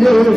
together.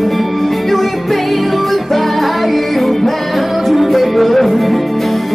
You ain't paying with value bound together.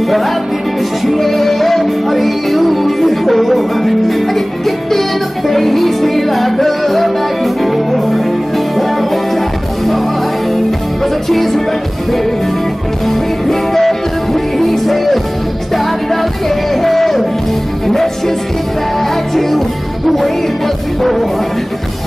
But I've been mistreated, I've used before. I get kicked in the face, feel I go back and forth. But I won't try to fight, cause I chase around the face. We pick up the pieces, started all again. Let's just get back to the way it was before.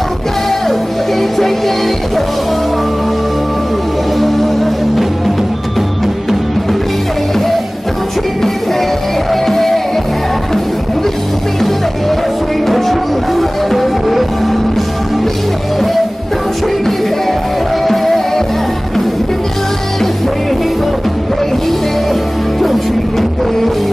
Oh God. I can't take it? anymore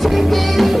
tricking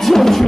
Just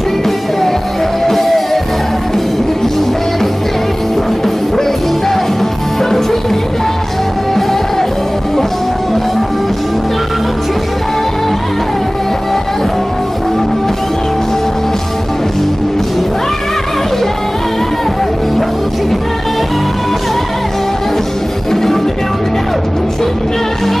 No.